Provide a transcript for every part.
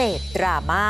ษตรดราม่า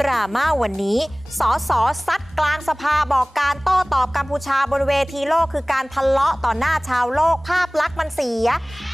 ดราม่าวันนี้สอสอซัดกลางสภาบอกการโต้ตอบกัมพูชาบนเวทีโลกคือการทะเลาะต่อหน้าชาวโลกภาพลักษณ์มันเสีย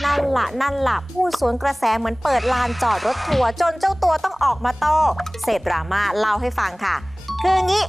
นั่นละนั่นละผู้สวนกระแสเหมือนเปิดลานจอดรถทัวร์จนเจ้าตัวต้องออกมาโต้เศษดราม่าเล่าให้ฟังค่ะ คืองี้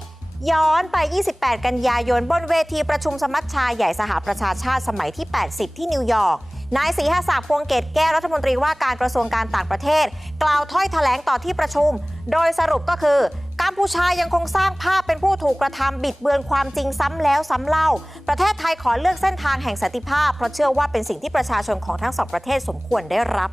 ย้อนไป 28 กันยายน บนเวทีประชุมสมัชชาใหญ่สหประชาชาติสมัยที่ 80 ที่นิวยอร์ก นายศรีหศักดิ์พวงเกตแก้วรัฐมนตรีว่าการกระทรวงการต่างประเทศ กล่าวถ้อยแถลงต่อที่ประชุม โดยสรุปก็คือกัมพูชายังคงสร้างภาพเป็นผู้ถูกกระทำบิดเบือนความจริงซ้ำแล้วซ้ำเล่า ประเทศไทยขอเลือกเส้นทางแห่งสันติภาพเพราะเชื่อว่าเป็นสิ่งที่ประชาชนของทั้งสองประเทศสมควรได้รับ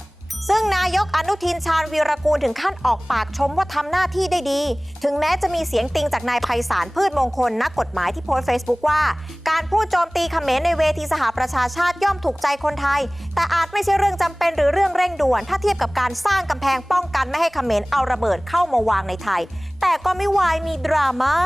ซึ่งนายกอนุทินชาญวีรกูลถึงขั้นออกปากชมว่าทำหน้าที่ได้ดี ถึงแม้จะมีเสียงติงจากนายไพศาลพืชมงคล นักกฎหมายที่โพสต์เฟซบุ๊กว่า การพูดโจมตีเขมรในเวทีสหประชาชาติย่อมถูกใจคนไทย แต่อาจไม่ใช่เรื่องจำเป็นหรือเรื่องเร่งด่วน ถ้าเทียบกับการสร้างกำแพงป้องกันไม่ให้เขมรเอาระเบิดเข้ามาวางในไทย แต่ก็ไม่วายมีดราม่า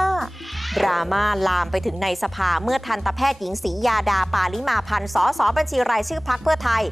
ดราม่าลามไปถึงในสภาเมื่อทันตแพทย์หญิงศรียาดาปาลิมาพันธ์สสบัญชีรายชื่อพักเพื่อไทย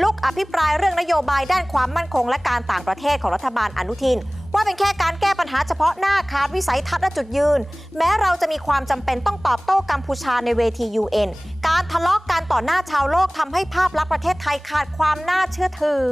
ลุกอภิปรายเรื่องนโยบายด้านความมั่นคง และการต่างประเทศของรัฐบาลอนุทิน ว่าเป็นแค่การแก้ปัญหาเฉพาะหน้าขาดวิสัยทัศน์และจุดยืน แม้เราจะมีความจำเป็นต้องตอบโต้กัมพูชาในเวที UN การทะเลาะกันต่อหน้าชาวโลกทำให้ภาพลักษณ์ประเทศไทยขาดความน่าเชื่อถือ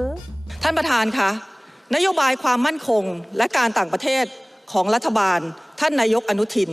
ท่านประธานคะนโยบายความมั่นคง และการต่างประเทศของรัฐบาล ท่านนายกอนุทิน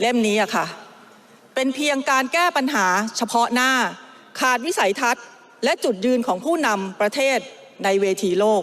เล่มนี้อะค่ะ เป็นเพียงการแก้ปัญหาเฉพาะหน้า ขาดวิสัยทัศน์ และจุดยืนของผู้นำประเทศในเวทีโลก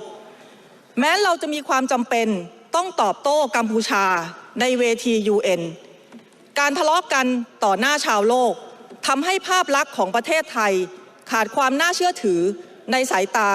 แม้เราจะมีความจำเป็นต้องตอบโต้กัมพูชาในเวที UN การทะเลาะกันต่อหน้าชาวโลกทำให้ภาพลักษณ์ของประเทศไทย ขาดความน่าเชื่อถือในสายตา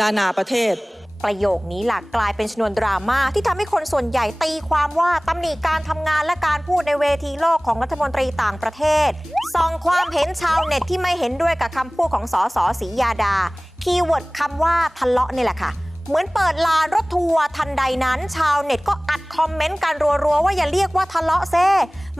นานาประเทศ ประโยคนี้หลักกลายเป็นชนวนดราม่าที่ทำให้คนส่วนใหญ่ตีความว่าตำหนิการทำงานและการพูดในเวทีโลกของรัฐมนตรีต่างประเทศส่องความเห็นชาวเน็ตที่ไม่เห็นด้วยกับคำพูดของสสศรียาดา คีย์เวิร์ดคำว่าทะเลาะนี่แหละค่ะเหมือนเปิดลานรถทัวร์ทันใดนั้น ชาวเน็ตก็อัดคอมเมนต์กันรัวๆ ว่าอย่าเรียกว่าทะเลาะเซ่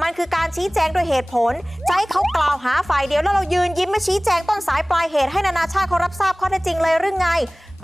มันคือการชี้แจงด้วยเหตุผลจะให้เขากล่าวหาฝ่ายเดียวแล้วเรายืนยิ้มไม่ชี้แจงต้นสายปลายเหตุให้นานาชาติเขารับทราบข้อเท็จจริงเลยหรือไง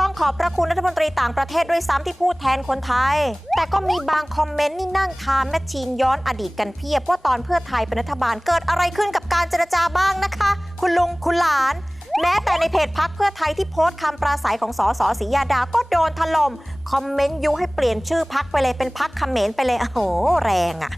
ต้องขอบพระคุณรัฐมนตรีต่างประเทศด้วยซ้ำที่พูดแทนคนไทย แต่ก็มีบางคอมเมนต์นี่นั่งทามแมชชีนย้อนอดีตกันเพียบว่าตอนเพื่อไทยเป็นรัฐบาลเกิดอะไรขึ้นกับการเจรจาบ้างนะคะ คุณลุงคุณหลาน แม้แต่ในเพจพักเพื่อไทยที่โพสต์คำปราศัยของสสศรียาดาก็โดนถล่มคอมเมนต์ยุให้เปลี่ยนชื่อพักไปเลยเป็นพักเขมรไปเลยโอ้โหแรงอะ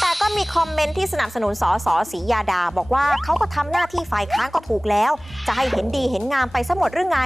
แต่ก็มีคอมเมนต์ที่สนับสนุนสสศรียาดา บอกว่าเขาก็ทำหน้าที่ฝ่ายค้านก็ถูกแล้ว จะให้เห็นดีเห็นงามไปซะหมดหรือไง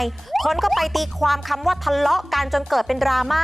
คนก็ไปตีความคำว่าทะเลาะกันจนเกิดเป็นดราม่า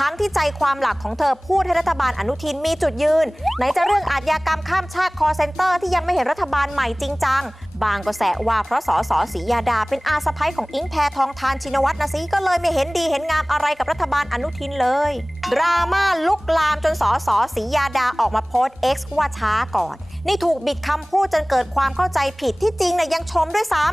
ทั้งที่ใจความหลักของเธอพูดให้รัฐบาลอนุทินมีจุดยืน ไหนจะเรื่องอาชญากรรมข้ามชาติคอเซนเตอร์ที่ยังไม่เห็นรัฐบาลใหม่จริงจังบางก็แสว่าเพราะสสศรียาดาเป็นอาสะพ้ยของอิงแพทองทานชินวัตรนะสิก็เลยไม่เห็นดีเห็นงามอะไรกับรัฐบาลอนุทินเลย ดราม่าลุกลามจนสสศรียาดาออกมาโพสต์ X ว่าช้าก่อน นี่ถูกบิดคำพูดจนเกิดความเข้าใจผิดที่จริงเนี่ยยังชมด้วยซ้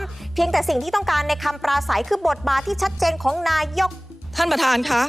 ำเพียงแต่สิ่งที่ต้องการในคำปราศัยคือบทบาทที่ชัดเจนของนายก ท่านประธานคะ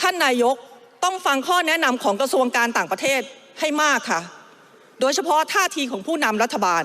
ท่านนายกต้องฟังข้อแนะนำของกระทรวงการต่างประเทศให้มากค่ะ โดยเฉพาะท่าทีของผู้นำรัฐบาล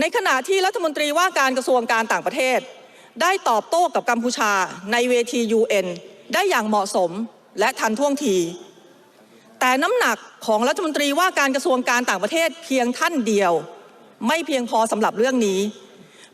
ในขณะที่รัฐมนตรีว่าการกระทรวงการต่างประเทศ ได้ตอบโต้กับกัมพูชาในเวที UN ได้อย่างเหมาะสมและทันท่วงที แต่น้ำหนักของรัฐมนตรีว่าการกระทรวงการต่างประเทศเพียงท่านเดียว ไม่เพียงพอสำหรับเรื่องนี้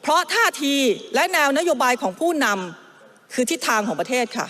เพราะท่าทีและแนวนโยบายของผู้นำคือทิศทางของประเทศค่ะ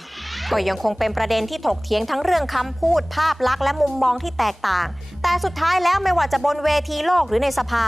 ก็ยังคงเป็นประเด็นที่ถกเถียงทั้งเรื่องคำพูดภาพลักษณ์และมุมมองที่แตกต่าง แต่สุดท้ายแล้วไม่ว่าจะบนเวทีโลกหรือในสภา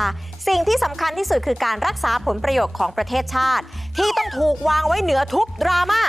สิ่งที่สำคัญที่สุดคือการรักษาผลประโยชน์ของประเทศชาติ ที่ต้องถูกวางไว้เหนือทุกดราม่า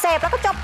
เสพแล้วก็จบ